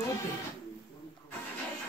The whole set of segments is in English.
stupid.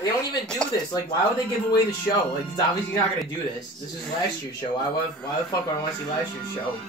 They don't even do this. Like, why would they give away the show? Like, it's obviously not gonna do this. This is last year's show. Why, why, why the fuck would I want to see last year's show?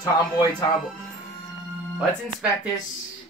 Tomboy, tomboy. Let's inspect this.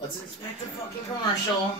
Let's inspect the fucking commercial.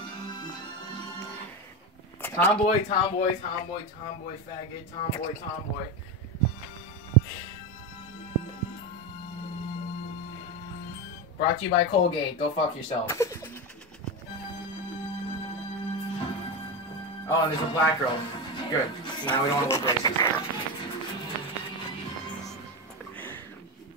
Tomboy, tomboy, tomboy, tomboy, faggot, tomboy, tomboy. Brought to you by Colgate. Go fuck yourself. Oh, and there's a black girl. Good. Now we don't want to look racist.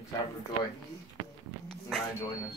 Except for Joy. I'm not enjoying this.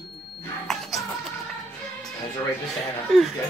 There's a rapist Santa. Good.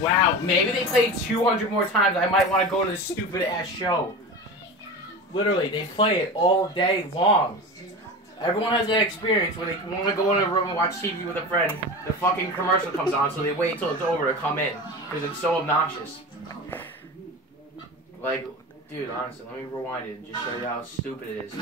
Wow, maybe they play 200 more times. I might want to go to this stupid ass show. Literally, they play it all day long. Everyone has that experience when they want to go in a room and watch TV with a friend. The fucking commercial comes on, so they wait till it's over to come in because it's so obnoxious. Like, dude, honestly, let me rewind it and just show you how stupid it is.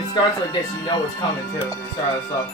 It starts like this, you know it's coming too. It starts slow.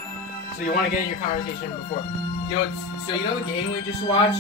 So you want to get in your conversation before. You know, so you know the game we just watched.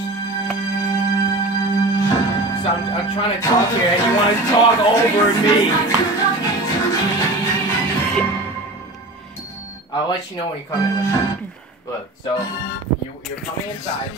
So I'm, I'm trying to talk here, and you want to talk over me. I'll let you know when you come in. Look, so you you're coming inside.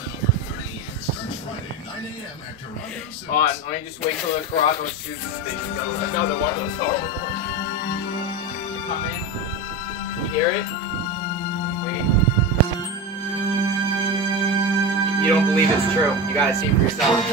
On, let me just wait till the Caraco shoots thing. Another one of those horrible. Hear it? Wait. You don't believe it's true. You gotta see for yourself.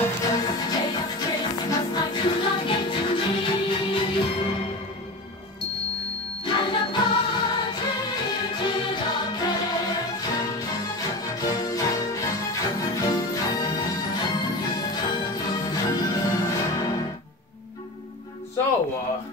So, uh,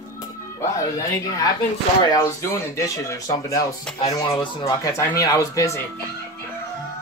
wow, did anything happen? Sorry, I was doing the dishes or something else. I didn't want to listen to Rockettes. I mean, I was busy.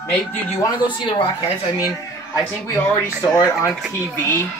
Maybe, dude, you want to go see the Rockettes? I mean, I think we already saw it on TV.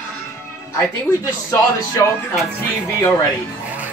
I think we just saw the show on TV already.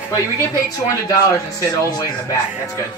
But we get paid $200 and sit all the way in the back. That's good.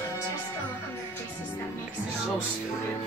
So stupid.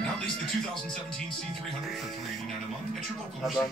Now at least the 2017 C300 for 389 a month at your local How about-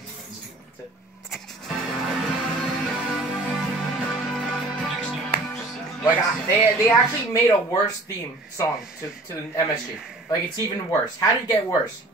Like I, they they actually made a worse theme song to to MSG. Like it's even worse. How did it get worse?